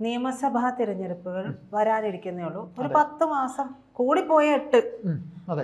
നിയമസഭാ തിരഞ്ഞെടുപ്പുകൾ വരാനിരിക്കുന്നേ ഉള്ളൂ. ഒരു പത്ത് മാസം കൂടിപ്പോയ എട്ട്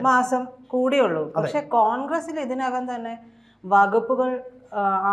മാസം കൂടിയുള്ളൂ. പക്ഷെ കോൺഗ്രസിൽ ഇതിനകം തന്നെ വകുപ്പുകൾ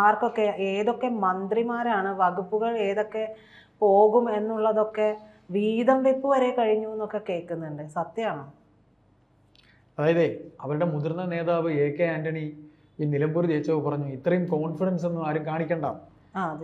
ആർക്കൊക്കെ ഏതൊക്കെ മന്ത്രിമാരാണ് വകുപ്പുകൾ ഏതൊക്കെ പോകും എന്നുള്ളതൊക്കെ വീതം വെപ്പ് വരെ കഴിഞ്ഞു എന്നൊക്കെ കേൾക്കുന്നുണ്ട്. സത്യമാണോ? അതായത് അവരുടെ മുതിർന്ന നേതാവ് എ കെ ആന്റണി ഈ നിലമ്പൂർ ജയിച്ചോ പറഞ്ഞു ഇത്രയും കോൺഫിഡൻസ് ഒന്നും ആരും കാണിക്കണ്ട.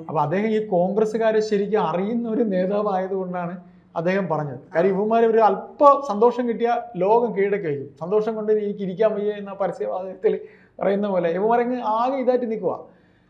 അപ്പൊ അദ്ദേഹം ഈ കോൺഗ്രസ്സുകാരെ ശരിക്കും അറിയുന്ന ഒരു നേതാവായതുകൊണ്ടാണ് അദ്ദേഹം പറഞ്ഞത്. കാര്യം ഇവന്മാർ ഒരു അല്പ സന്തോഷം കിട്ടിയ ലോകം കീഴടക്കി വയ്ക്കും. സന്തോഷം കൊണ്ട് എനിക്ക് ഇരിക്കാൻ വയ്യ എന്ന പരസ്യവാദത്തിൽ പറയുന്ന പോലെ ഇവന്മാരങ്ങ് ആകെ ഇതായിട്ട് നിൽക്കുക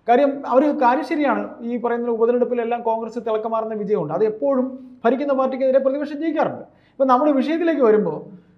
കാര്യം അവർ കാര്യം ശരിയാണ്. ഈ പറയുന്ന ഉപതെരഞ്ഞെടുപ്പിലെല്ലാം കോൺഗ്രസ് തിളക്കമാറുന്ന വിജയമുണ്ട്. അത് എപ്പോഴും ഭരിക്കുന്ന പാർട്ടിക്കെതിരെ പ്രതിപക്ഷം ജയിക്കാറുണ്ട്. ഇപ്പം നമ്മുടെ വിഷയത്തിലേക്ക് വരുമ്പോൾ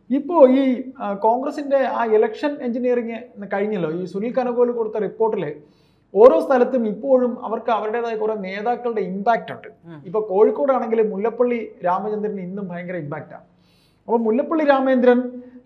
ഇപ്പോൾ ഈ കോൺഗ്രസിന്റെ കോൺഗ്രസിന്റെ ആ ഇലക്ഷൻ എഞ്ചിനീയറിങ് കഴിഞ്ഞല്ലോ. ഈ സുനിൽ കനകോൽ കൊടുത്ത റിപ്പോർട്ടിൽ ഓരോ സ്ഥലത്തും ഇപ്പോഴും അവർക്ക് അവരുടേതായ കുറെ നേതാക്കളുടെ ഇമ്പാക്റ്റ് ഉണ്ട്. ഇപ്പൊ കോഴിക്കോട് ആണെങ്കിൽ മുല്ലപ്പള്ളി രാമചന്ദ്രൻ ഇന്നും ഭയങ്കര ഇമ്പാക്റ്റാണ് അപ്പോൾ മുല്ലപ്പള്ളി രാമചന്ദ്രൻ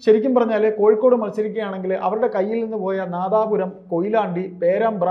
ശരിക്കും പറഞ്ഞാൽ കോഴിക്കോട് മത്സരിക്കുകയാണെങ്കിൽ അവരുടെ കയ്യിൽ നിന്ന് പോയ നാദാപുരം കൊയിലാണ്ടി പേരാമ്പ്ര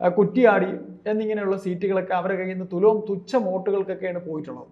കുറ്റിയാടി എന്നിങ്ങനെയുള്ള സീറ്റുകളൊക്കെ അവരുടെ കയ്യിൽ നിന്ന് തുലവും തുച്ഛ വോട്ടുകൾക്കൊക്കെയാണ് പോയിട്ടുള്ളത്.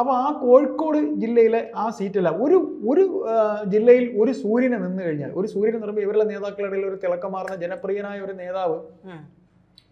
അപ്പോൾ ആ കോഴിക്കോട് ജില്ലയിലെ ആ സീറ്റല്ല. ഒരു ഒരു ജില്ലയിൽ ഒരു സൂര്യനെ നിന്ന് കഴിഞ്ഞാൽ ഒരു സൂര്യനെ പറയുമ്പോൾ ഇവരുടെ നേതാക്കളുടെ ഒരു തിളക്കമാർന്ന ജനപ്രിയനായ ഒരു നേതാവ്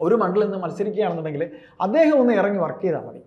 ഒരു മണ്ഡലം നിന്ന് മത്സരിക്കുകയാണെന്നുണ്ടെങ്കിൽ അദ്ദേഹം ഒന്ന് ഇറങ്ങി വർക്ക് ചെയ്താൽ മതി.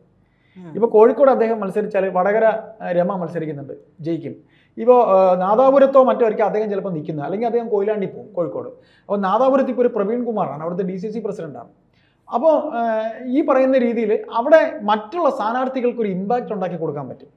ഇപ്പോൾ കോഴിക്കോട് അദ്ദേഹം മത്സരിച്ചാൽ വടകര രമ മത്സരിക്കുന്നുണ്ട് ജയിക്കും. ഇപ്പോൾ നാദാപുരത്തോ മറ്റോ ആയിരിക്കും അദ്ദേഹം ചിലപ്പോൾ നിൽക്കുന്നത്. അല്ലെങ്കിൽ അദ്ദേഹം കൊയിലാണ്ടി പോകും കോഴിക്കോട്. അപ്പോൾ നാദാപുരത്ത് ഇപ്പോൾ ഒരു പ്രവീൺ കുമാറാണ് അവിടുത്തെ ഡി സി സി പ്രസിഡന്റാണ് അപ്പോൾ ഈ പറയുന്ന രീതിയിൽ അവിടെ മറ്റുള്ള സ്ഥാനാർത്ഥികൾക്ക് ഒരു ഇമ്പാക്റ്റ് ഉണ്ടാക്കി കൊടുക്കാൻ പറ്റും.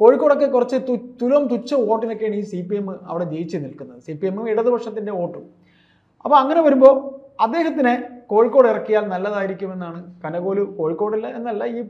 കോഴിക്കോടൊക്കെ കുറച്ച് തു തുലം തുച്ഛ വോട്ടിനൊക്കെയാണ് ഈ സി പി എം അവിടെ ജയിച്ച് നിൽക്കുന്നത്. സി പി എമ്മും ഇടതുപക്ഷത്തിന്റെ വോട്ടും. അപ്പോൾ അങ്ങനെ വരുമ്പോൾ അദ്ദേഹത്തിനെ കോഴിക്കോട് ഇറക്കിയാൽ നല്ലതായിരിക്കുമെന്നാണ് കനകോലു കോഴിക്കോടിൽ എന്നല്ല ഈ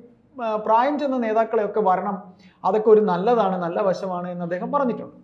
പ്രായം ചെന്ന നേതാക്കളെയൊക്കെ വരണം അതൊക്കെ ഒരു നല്ലതാണ് നല്ല വശമാണ് എന്ന് അദ്ദേഹം പറഞ്ഞിട്ടുണ്ട്.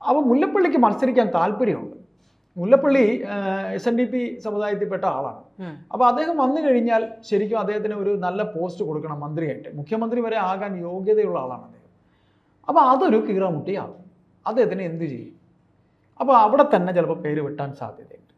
അപ്പോൾ മുല്ലപ്പള്ളിക്ക് മത്സരിക്കാൻ താല്പര്യമുണ്ട്. Mullappally S N D P സമുദായത്തിൽപ്പെട്ട ആളാണ്. അപ്പോൾ അദ്ദേഹം വന്നു കഴിഞ്ഞാൽ ശരിക്കും അദ്ദേഹത്തിന് ഒരു നല്ല പോസ്റ്റ് കൊടുക്കണം മന്ത്രിയായിട്ട്. മുഖ്യമന്ത്രി വരെ ആകാൻ യോഗ്യതയുള്ള ആളാണ് അദ്ദേഹം. അപ്പോൾ അതൊരു കീറാമുട്ടിയാകും അദ്ദേഹത്തിന് എന്ത് ചെയ്യും? അപ്പോൾ അവിടെ തന്നെ ചിലപ്പോൾ പേര് വെട്ടാൻ സാധ്യതയുണ്ട്.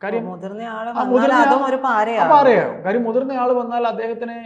കാര്യം അറിയാം കാര്യം മുതിർന്ന ആൾ വന്നാൽ അദ്ദേഹത്തിന്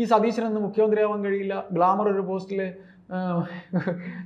ഈ സതീശനൊന്നും മുഖ്യമന്ത്രിയാവാൻ കഴിയില്ല. ഗ്ലാമർ ഒരു പോസ്റ്റിൽ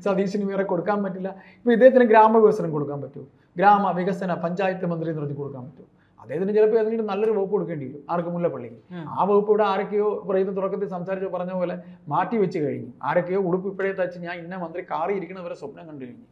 സതീശന് വേറെ കൊടുക്കാൻ പറ്റില്ല. ഇപ്പൊ ഇദ്ദേഹത്തിന് ഗ്രാമവികസനം കൊടുക്കാൻ പറ്റുമോ ഗ്രാമ വികസന പഞ്ചായത്ത് മന്ത്രി എന്ന് പറഞ്ഞ് കൊടുക്കാൻ പറ്റുമോ അദ്ദേഹത്തിന് ചിലപ്പോൾ ഏതെങ്കിലും നല്ലൊരു വകുപ്പ് കൊടുക്കേണ്ടി വരും. ആർക്ക് മുല്ലപ്പള്ളിക്ക്. ആ വകുപ്പ് ഇവിടെ ആരൊക്കെയോ പറയുന്ന തുടക്കത്തിൽ സംസാരിച്ച് പറഞ്ഞ പോലെ മാറ്റി വെച്ച് കഴിഞ്ഞു. ആരൊക്കെയോ ഉടുപ്പ് ഇപ്പോഴേ തച്ച് ഞാൻ ഇന്ന മന്ത്രി കാറി ഇരിക്കണവരെ സ്വപ്നം കണ്ടു കഴിഞ്ഞു.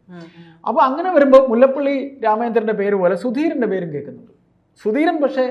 അപ്പോൾ അങ്ങനെ വരുമ്പോൾ മുല്ലപ്പള്ളി രാമേന്ദ്രന്റെ പേര് പോലെ സുധീരന്റെ പേരും കേൾക്കുന്നുണ്ട്. സുധീരൻ പക്ഷേ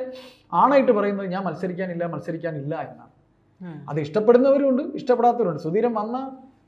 ആണായിട്ട് പറയുന്നത് ഞാൻ മത്സരിക്കാനില്ല മത്സരിക്കാനില്ല എന്നാണ്. അത് ഇഷ്ടപ്പെടുന്നവരുണ്ട് ഇഷ്ടപ്പെടാത്തവരുണ്ട്. സുധീരൻ വന്ന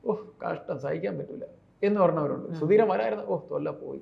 ഓഹ് കഷ്ടം സഹിക്കാൻ പറ്റൂല എന്ന് പറഞ്ഞവരുണ്ട്. സുധീരൻ വരായിരുന്നു. ഓഹ് തൊല്ല പോയി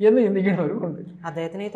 എന്ന് ചിന്തിക്കുന്നവരുമുണ്ട് അദ്ദേഹത്തിന് ഈ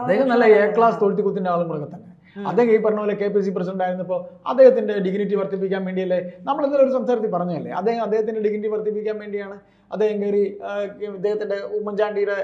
അദ്ദേഹം നല്ല എ ക്ലാസ് തൊഴുത്തിക്കുത്തിന്റെ ആളുകളൊക്കെ തന്നെ. അദ്ദേഹം ഈ പറഞ്ഞ പോലെ കെ പി സി പ്രസിഡന്റ് ആയിരുന്നപ്പോൾ അദ്ദേഹത്തിന്റെ ഡിഗ്നിറ്റി വർദ്ധിപ്പിക്കാൻ വേണ്ടിയല്ലേ? നമ്മൾ ഇന്നലെ ഒരു സംസാരത്തിൽ പറഞ്ഞല്ലേ അദ്ദേഹം അദ്ദേഹത്തിന്റെ ഡിഗ്നിറ്റി വർദ്ധിപ്പിക്കാൻ വേണ്ടിയാണ് അദ്ദേഹം കയറി അദ്ദേഹത്തിന്റെ ഇദ്ദേഹത്തിന്റെ ഉമ്മൻചാണ്ടിയുടെ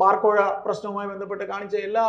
ബാർക്കോഴ പ്രശ്നവുമായി ബന്ധപ്പെട്ട് കാണിച്ച എല്ലാ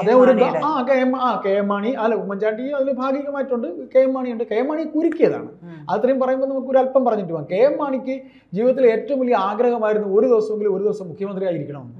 അദ്ദേഹം ഒരു ആ കെ എം ആ കെ എം മാണി അല്ല ഉമ്മൻചാണ്ടി അതിൽ ഭാഗികമായിട്ടുണ്ട്. കെ എം മാണി ഉണ്ട്. കെ എം മാണി കുരുക്കിയതാണ്. അത്രയും പറയുമ്പോൾ നമുക്ക് ഒരു അല്പം പറഞ്ഞിട്ട് പോകാം. കെ എം മാണിക്ക് ജീവിതത്തിലെ ഏറ്റവും വലിയ ആഗ്രഹമായിരുന്നു ഒരു ദിവസമെങ്കിലും ഒരു ദിവസം മുഖ്യമന്ത്രി ആയിരിക്കണമെന്ന്.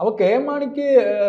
അപ്പോൾ കെ എം മാണിക്ക്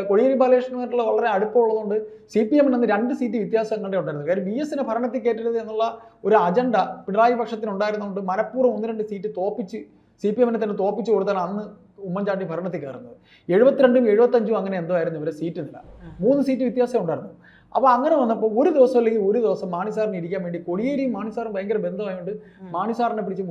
കൊടിയേരി ബാലകൃഷ്ണനുമായിട്ടുള്ള വളരെ അടുപ്പമുള്ളതുകൊണ്ട് സി പി എമ്മിന് അന്ന് രണ്ട് സീറ്റ് വ്യത്യാസം കണ്ടേ ഉണ്ടായിരുന്നു. കാര്യം ബി എസിനെ ഭരണത്തിൽ കയറ്റരുത് എന്നുള്ള ഒരു അജണ്ട പിണറായി പക്ഷത്തിനുണ്ടായിരുന്നതുകൊണ്ട് മനഃപൂർവം ഒന്ന് രണ്ട് സീറ്റ് തോപ്പിച്ച് സി പി എമ്മിനെ തന്നെ തോപ്പിച്ച് കൊടുത്താണ് അന്ന് ഉമ്മൻചാണ്ടി ഭരണത്തിൽ കയറുന്നത്. എഴുപത്തിരണ്ടും എഴുപത്തഞ്ചും അങ്ങനെ എന്തോ ആയിരുന്നു ഇവരെ സീറ്റ് നില. മൂന്ന് സീറ്റ് വ്യത്യാസം ഉണ്ടായിരുന്നു. അപ്പോൾ അങ്ങനെ വന്നപ്പോൾ ഒരു ദിവസം അല്ലെങ്കിൽ ഒരു ദിവസം മാണിസാറിന് ഇരിക്കാൻ വേണ്ടി കൊടിയേരിയും മാണിസാറും ഭയങ്കര ബന്ധമായതുകൊണ്ട് മാണിസാറിനെ മാണി സാറിനെ പിടിച്ച്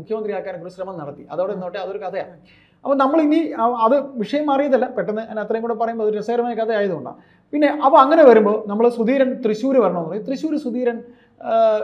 മുഖ്യമന്ത്രിയാക്കാൻ ഒരു ശ്രമം നടത്തി. അതോടെ നിന്നോട്ടെ അതൊരു കഥയാണ് അപ്പോൾ നമ്മളിനി ഇനി അത് വിഷയം മാറിയതല്ല. പെട്ടെന്ന് ഞാൻ അത്രയും കൂടെ പറയുമ്പോൾ അത് രസകരമായ കഥ ആയതുകൊണ്ടാണ് പിന്നെ അപ്പോൾ അങ്ങനെ വരുമ്പോൾ നമ്മൾ സുധീരൻ തൃശ്ശൂർ വരണമെന്ന് പറയും. തൃശ്ശൂർ സുധീരൻ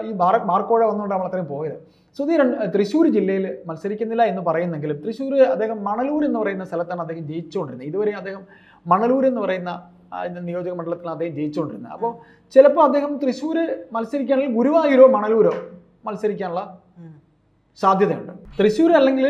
ഈ ബാർ മാർക്കോഴ വന്നുകൊണ്ടാണ് നമ്മൾ അത്രയും പോയത്. സുധീരൻ തൃശ്ശൂർ ജില്ലയിൽ മത്സരിക്കുന്നില്ല എന്ന് പറയുന്നെങ്കിലും തൃശ്ശൂർ അദ്ദേഹം മണലൂർ എന്ന് പറയുന്ന സ്ഥലത്താണ് അദ്ദേഹം ജയിച്ചുകൊണ്ടിരുന്നത്. ഇതുവരെ അദ്ദേഹം മണലൂർ എന്ന് പറയുന്ന നിയോജക മണ്ഡലത്തിലാണ് അദ്ദേഹം ജയിച്ചുകൊണ്ടിരുന്നത്. അപ്പോൾ ചിലപ്പോൾ അദ്ദേഹം തൃശ്ശൂർ മത്സരിക്കുകയാണെങ്കിൽ ഗുരുവായൂരോ മണലൂരോ മത്സരിക്കാനുള്ള. സാധ്യതയുണ്ട്. തൃശ്ശൂർ അല്ലെങ്കിൽ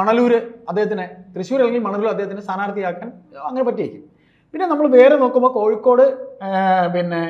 മണലൂർ അദ്ദേഹത്തിന് തൃശ്ശൂർ അല്ലെങ്കിൽ മണലൂർ അദ്ദേഹത്തിന് സ്ഥാനാർത്ഥിയാക്കാൻ അങ്ങനെ പറ്റിയേക്കും. പിന്നെ നമ്മൾ വേറെ നോക്കുമ്പോൾ കോഴിക്കോട് പിന്നെ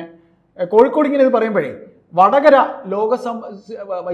കോഴിക്കോട് ഇങ്ങനെ ഇത് പറയുമ്പോഴേ വടകര ലോകസം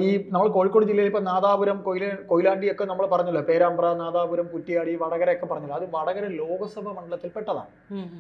ഈ നമ്മൾ കോഴിക്കോട് ജില്ലയിൽ ഇപ്പോൾ നാദാപുരം കൊയില കൊയിലാണ്ടിയൊക്കെ നമ്മൾ പറഞ്ഞല്ലോ. പേരാമ്പ്ര നാദാപുരം കുറ്റിയാടി വടകര ഒക്കെ പറഞ്ഞല്ലോ. അത് വടകര ലോകസഭ മണ്ഡലത്തിൽ പെട്ടതാണ്.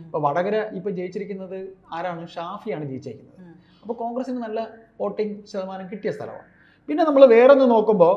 അപ്പോൾ വടകര ഇപ്പോൾ ജയിച്ചിരിക്കുന്നത് ആരാണ്? ഷാഫിയാണ് ജയിച്ചിരിക്കുന്നത് അപ്പൊ അപ്പോൾ കോൺഗ്രസിന് നല്ല വോട്ടിംഗ് ശതമാനം കിട്ടിയ സ്ഥലമാണ്. പിന്നെ നമ്മൾ വേറെ ഒന്ന് നോക്കുമ്പോൾ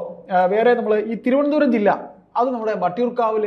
വേറെ നമ്മൾ ഈ തിരുവനന്തപുരം ജില്ല അത് നമ്മുടെ വട്ടിയൂർക്കാവിൽ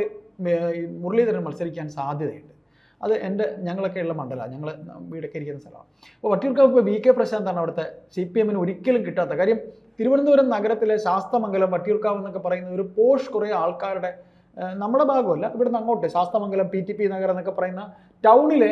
മുരളീധരൻ മത്സരിക്കാൻ സാധ്യതയുണ്ട്. അത് എന്റെ ഞങ്ങളൊക്കെ ഉള്ള മണ്ഡലമാണ്. ഞങ്ങൾ വീടൊക്കെ ഇരിക്കുന്ന സ്ഥലമാണ്. അപ്പോൾ വട്ടിയൂർക്കാവ് ഇപ്പോൾ വി കെ പ്രശാന്താണ് അവിടുത്തെ സി പി എമ്മിന് ഒരിക്കലും കിട്ടാത്ത. കാര്യം തിരുവനന്തപുരം നഗരത്തിലെ ശാസ്തമംഗലം വട്ടിയൂർക്കാവ് എന്നൊക്കെ പറയുന്ന ഒരു പോഷ് കുറേ ആൾക്കാരുടെ നമ്മുടെ ഭാഗമല്ല. ഇവിടുന്ന് അങ്ങോട്ട് ശാസ്തമംഗലം പി ടി പി നഗരം എന്നൊക്കെ പറയുന്ന ടൗണിലെ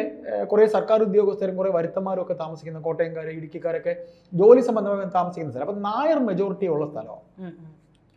കുറേ സർക്കാർ ഉദ്യോഗസ്ഥരും കുറേ വരുത്തന്മാരും ഒക്കെ താമസിക്കുന്ന കോട്ടയംകാർ ഇടുക്കിക്കാരൊക്കെ ജോലി സംബന്ധമായി താമസിക്കുന്ന സ്ഥലം. അപ്പം നായർ മെജോറിറ്റി ഉള്ള സ്ഥലമാണ്.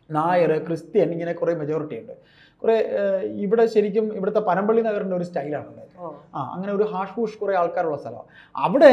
നായർ ക്രിസ്ത്യൻ ഇങ്ങനെ കുറേ മെജോറിറ്റി ഉണ്ട്. കുറേ ഇവിടെ ശരിക്കും ഇവിടുത്തെ പനമ്പള്ളി നഗറിന്റെ ഒരു സ്റ്റൈലാണ് ആ അങ്ങനെ ഒരു ഹാഷ് പൂഷ് കുറെ ആൾക്കാരുള്ള സ്ഥലമാണ് അവിടെ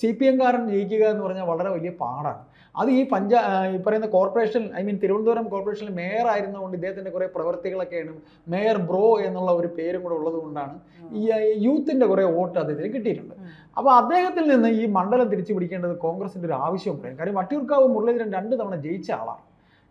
സി പി എംകാരൻ ജയിക്കുക എന്ന് പറഞ്ഞാൽ വളരെ വലിയ പാടാണ്. അത് ഈ പഞ്ചാ ഈ പറയുന്ന കോർപ്പറേഷൻ ഐ മീൻ തിരുവനന്തപുരം കോർപ്പറേഷനിൽ മേയർ ആയിരുന്നതുകൊണ്ട് ഇദ്ദേഹത്തിന്റെ കുറേ പ്രവൃത്തികളൊക്കെയാണ് മേയർ ബ്രോ എന്നുള്ള ഒരു പേരും കൂടെ ഉള്ളത് കൊണ്ടാണ് ഈ യൂത്തിന്റെ കുറേ വോട്ട് അദ്ദേഹത്തിന് കിട്ടിയിട്ടുണ്ട്. അപ്പൊ അപ്പോൾ അദ്ദേഹത്തിൽ നിന്ന് ഈ മണ്ഡലം തിരിച്ചു പിടിക്കേണ്ടത് കോൺഗ്രസിന്റെ ഒരു ആവശ്യം പറയും കാര്യം വട്ടിയൂർക്കാവ് മുരളീധരൻ രണ്ട് തവണ ജയിച്ച ആളാണ്.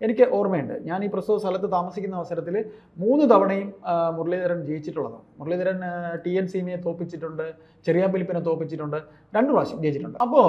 എനിക്ക് ഓർമ്മയുണ്ട്. ഞാൻ ഈ പ്രസ്തുത സ്ഥലത്ത് താമസിക്കുന്ന അവസരത്തിൽ മൂന്ന് തവണയും മുരളീധരൻ ജയിച്ചിട്ടുള്ളതാണ്. മുരളീധരൻ ടി എൻ സീമയെ തോപ്പിച്ചിട്ടുണ്ട് ചെറിയാമ്പലിപ്പിനെ തോപ്പിച്ചിട്ടുണ്ട് രണ്ട് പ്രാവശ്യം ജയിച്ചിട്ടുണ്ട്. അപ്പോൾ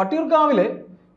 വട്ടിയൂർക്കാവിൽ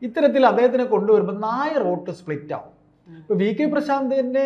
ഇത്തരത്തിൽ അദ്ദേഹത്തിനെ കൊണ്ടുവരുമ്പോൾ നായ റോട്ട് സ്പ്ലിറ്റ് ആവും. ഇപ്പോൾ വി കെ പ്രശാന്തിന്റെ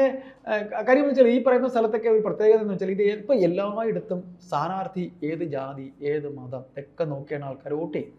കാര്യം വെച്ചാൽ ഈ പറയുന്ന സ്ഥലത്തൊക്കെ ഒരു പ്രത്യേകത എന്ന് വെച്ചാൽ ഇത് ഇപ്പോൾ എല്ലായിടത്തും സ്ഥാനാർത്ഥി ഏത് ജാതി ഏത് മതം ഒക്കെ നോക്കിയാണ് ആൾക്കാർ വോട്ട് ചെയ്യും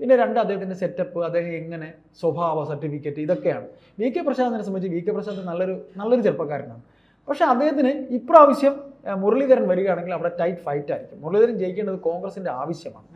പിന്നെ രണ്ട് അദ്ദേഹത്തിന്റെ സെറ്റപ്പ് അദ്ദേഹം എങ്ങനെ സ്വഭാവ സർട്ടിഫിക്കറ്റ് ഇതൊക്കെയാണ്. വി കെ പ്രശാന്തിനെ സംബന്ധിച്ച് വി കെ പ്രശാന്ത് നല്ലൊരു നല്ലൊരു ചെറുപ്പക്കാരനാണ്. പക്ഷേ അദ്ദേഹത്തിന് ഇപ്രാവശ്യം മുരളീധരൻ വരികയാണെങ്കിൽ അവിടെ ടൈറ്റ് ഫൈറ്റ് ആയിരിക്കും. മുരളീധരൻ ജയിക്കേണ്ടത് കോൺഗ്രസിന്റെ ആവശ്യമാണ്.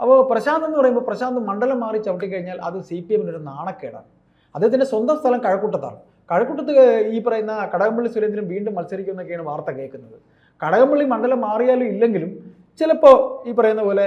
അപ്പോൾ പ്രശാന്ത് എന്ന് പറയുമ്പോൾ പ്രശാന്ത് മണ്ഡലം മാറി ചവിട്ടിക്കഴിഞ്ഞാൽ അത് സി പി എമ്മിനൊരു നാണക്കേടാണ്. അദ്ദേഹത്തിന്റെ സ്വന്തം സ്ഥലം കഴക്കൂട്ടത്താണ്. കഴക്കൂട്ടത്ത് ഈ പറയുന്ന കടകംപള്ളി സുരേന്ദ്രൻ വീണ്ടും മത്സരിക്കുമെന്നൊക്കെയാണ് വാർത്ത കേൾക്കുന്നത്. കടകംപള്ളി മണ്ഡലം മാറിയാലും ഇല്ലെങ്കിലും ചിലപ്പോൾ ഈ പറയുന്ന പോലെ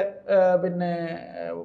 പിന്നെ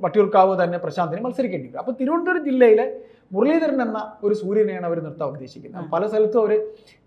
വട്ടിയൂർക്കാവ് തന്നെ പ്രശാന്തിന് മത്സരിക്കേണ്ടി വരും. അപ്പോൾ തിരുവനന്തപുരം ജില്ലയിലെ മുരളീധരൻ എന്ന ഒരു സൂര്യനെയാണ് അവർ നിർത്താൻ ഉദ്ദേശിക്കുന്നത്. പല സ്ഥലത്തും അവർ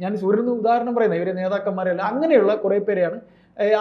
ഞാൻ സൂര്യൻ ഉദാഹരണം പറയുന്നത് ഇവരെ നേതാക്കന്മാരെല്ലാം അങ്ങനെയുള്ള കുറേ പേരെയാണ്.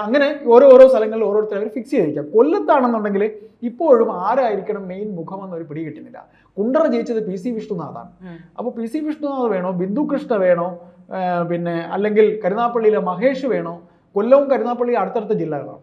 അങ്ങനെ ഓരോ ഓരോ സ്ഥലങ്ങളിൽ ഓരോരുത്തരും അവർ ഫിക്സ് ചെയ്തിരിക്കാം. കൊല്ലത്താണെന്നുണ്ടെങ്കിൽ ഇപ്പോഴും ആരായിരിക്കണം മെയിൻ മുഖമെന്ന് ഒരു പിടി കിട്ടുന്നില്ല. കുണ്ടറ ജയിച്ചത് പി സി വിഷ്ണുനാഥാണ്. അപ്പോൾ പി സി വിഷ്ണുനാഥ് വേണോ? ബിന്ദു കൃഷ്ണ വേണോ? പിന്നെ അല്ലെങ്കിൽ കരുനാപ്പള്ളിയിലെ മഹേഷ് വേണോ? കൊല്ലവും കരുനാപ്പള്ളി അടുത്തടുത്ത ജില്ലകളാണ്.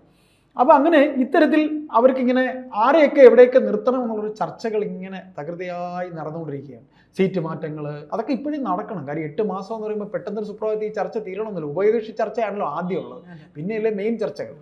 അപ്പോൾ അങ്ങനെ ഇത്തരത്തിൽ അവർക്കിങ്ങനെ ആരെയൊക്കെ എവിടെയൊക്കെ നിർത്തണം എന്നുള്ളൊരു ചർച്ചകൾ ഇങ്ങനെ തകൃതിയായി നടന്നുകൊണ്ടിരിക്കുകയാണ്. സീറ്റ് മാറ്റങ്ങൾ അതൊക്കെ ഇപ്പോഴും നടക്കണം. കാര്യം എട്ട് മാസം എന്ന് പറയുമ്പോൾ പെട്ടെന്ന് ഒരു സുപ്രഭാതത്തിൽ ഈ ചർച്ച തീരണമെന്നില്ല. ഉഭയകക്ഷി ചർച്ചയാണല്ലോ ആദ്യമുള്ളത്. പിന്നെയല്ലേ മെയിൻ ചർച്ചകൾ.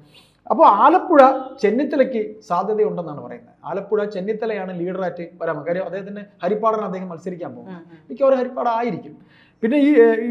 അപ്പോൾ ആലപ്പുഴ ചെന്നിത്തലയ്ക്ക് സാധ്യതയുണ്ടെന്നാണ് പറയുന്നത്. ആലപ്പുഴ ചെന്നിത്തലയാണ് ലീഡറായിട്ട് വരാൻ കാര്യം അദ്ദേഹത്തിന് ഹരിപ്പാടാണ് അദ്ദേഹം മത്സരിക്കാൻ പോകും. മിക്കവാറും ഹരിപ്പാട് ആയിരിക്കും. പിന്നെ ഈ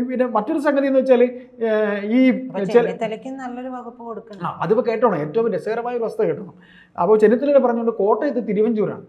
പിന്നെ മറ്റൊരു സംഗതി എന്ന് വെച്ചാൽ ഈ അതിപ്പോ കേട്ടോ നല്ലൊരു വകുപ്പ് ആ കൊടുക്കണം അതിപ്പോൾ കേട്ടോണം ഏറ്റവും രസകരമായ ഒരു അവസ്ഥ കേട്ടോണം. അപ്പോൾ ചെന്നിത്തലയുടെ പറഞ്ഞുകൊണ്ട് കോട്ടയത്ത് തിരുവഞ്ചൂരാണ്.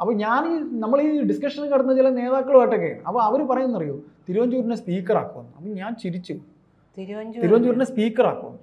അപ്പോൾ ഞാൻ ഈ നമ്മൾ ഈ ഡിസ്കഷൻ കടന്ന ചില നേതാക്കളുമായിട്ടൊക്കെ അപ്പോൾ അവർ പറയുന്നറിയോ? തിരുവഞ്ചൂരിനെ സ്പീക്കറാക്കുമെന്ന്. അപ്പം ഞാൻ ചിരിച്ചു. തിരുവഞ്ചൂരിനെ. സ്പീക്കറാക്കുമെന്ന്.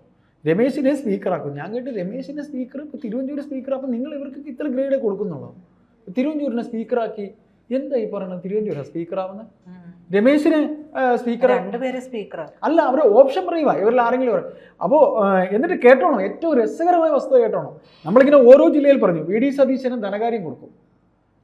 രമേശിനെ സ്പീക്കറാക്കും. ഞാൻ കേട്ട് രമേശിനെ സ്പീക്കർ ഇപ്പോൾ തിരുവഞ്ചൂർ സ്പീക്കർ അപ്പം നിങ്ങൾ ഇവർക്ക് ഇത്ര ഗ്രേഡ് കൊടുക്കുന്നുള്ളൂ. തിരുവഞ്ചൂരിനെ സ്പീക്കറാക്കി. എന്താ ഈ പറയുന്നത് തിരുവഞ്ചൂരാ സ്പീക്കറാവുന്നത്. രമേശിനെ സ്പീക്കർ രണ്ടുപേര് സ്പീക്കർ. അല്ല അവർ ഓപ്ഷൻ പറയുക ഇവരിൽ ആരെങ്കിലും പറയും അപ്പോൾ എന്നിട്ട് കേട്ടോണം. ഏറ്റവും രസകരമായ വസ്തുത കേട്ടോണം. നമ്മളിങ്ങനെ ഓരോ ജില്ലയിൽ പറഞ്ഞു. വി. ഡി. സതീശനും ധനകാര്യം കൊടുക്കും.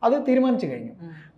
അത് തീരുമാനിച്ചു കഴിഞ്ഞു.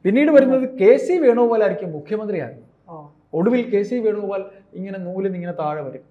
പിന്നീട് വരുന്നത് കെ. സി. വേണുഗോപാലായിരിക്കും മുഖ്യമന്ത്രിയാകും ഓ. ഒടുവിൽ കെ. സി. വേണുഗോപാൽ ഇങ്ങനെ നൂലിൽ ഇങ്ങനെ താഴെ വരും.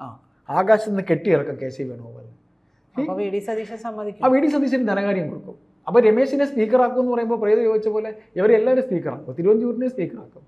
ആ ആകാശത്ത് നിന്ന് കെട്ടിയിറക്കും K. C. Venugopal. V. D. Satheesan ആ വി. ഡി. സതീശന് ധനകാര്യം കൊടുക്കും. അപ്പോൾ രമേശിനെ സ്പീക്കറാക്കും എന്ന് പറയുമ്പോൾ പ്രേത ചോദിച്ച പോലെ ഇവരെല്ലാവരും സ്പീക്കറാക്കും. തിരുവനന്തപുരത്തിനെ സ്പീക്കറാക്കും.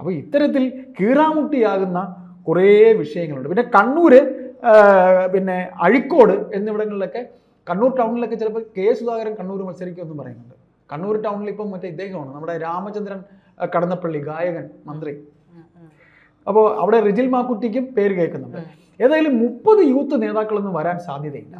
അപ്പോൾ ഇത്തരത്തിൽ കീറാമുട്ടിയാകുന്ന കുറേ വിഷയങ്ങളുണ്ട് പിന്നെ കണ്ണൂർ പിന്നെ അഴിക്കോട് എന്നിവിടങ്ങളിലൊക്കെ കണ്ണൂർ ടൗണിലൊക്കെ ചിലപ്പോൾ കെ സുധാകരൻ കണ്ണൂർ മത്സരിക്കുമെന്ന് പറയുന്നുണ്ട് കണ്ണൂർ ടൗണിൽ ഇപ്പം മറ്റേ ഇദ്ദേഹമാണ് നമ്മുടെ രാമചന്ദ്രൻ കടന്നപ്പള്ളി ഗായകൻ മന്ത്രി. അപ്പോൾ അവിടെ റിജിൽ മാക്കുട്ടിക്കും പേര് കേൾക്കുന്നുണ്ട്. ഏതായാലും മുപ്പത് യൂത്ത് നേതാക്കളൊന്നും വരാൻ സാധ്യതയില്ല.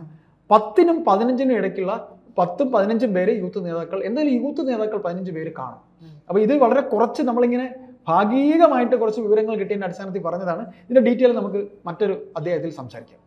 പത്തിനും പതിനഞ്ചിനും ഇടയ്ക്കുള്ള പത്തും പതിനഞ്ചും പേര് യൂത്ത് നേതാക്കൾ എന്തായാലും യൂത്ത് നേതാക്കൾ പതിനഞ്ച് പേര് കാണും. അപ്പോൾ ഇത് വളരെ കുറച്ച് നമ്മളിങ്ങനെ ഭാഗികമായിട്ട് കുറച്ച് വിവരങ്ങൾ കിട്ടിയതിന്റെ അടിസ്ഥാനത്തിൽ പറഞ്ഞതാണ്. ഇതിന്റെ ഡീറ്റെയിൽ നമുക്ക് മറ്റൊരു അധ്യായത്തിൽ സംസാരിക്കാം.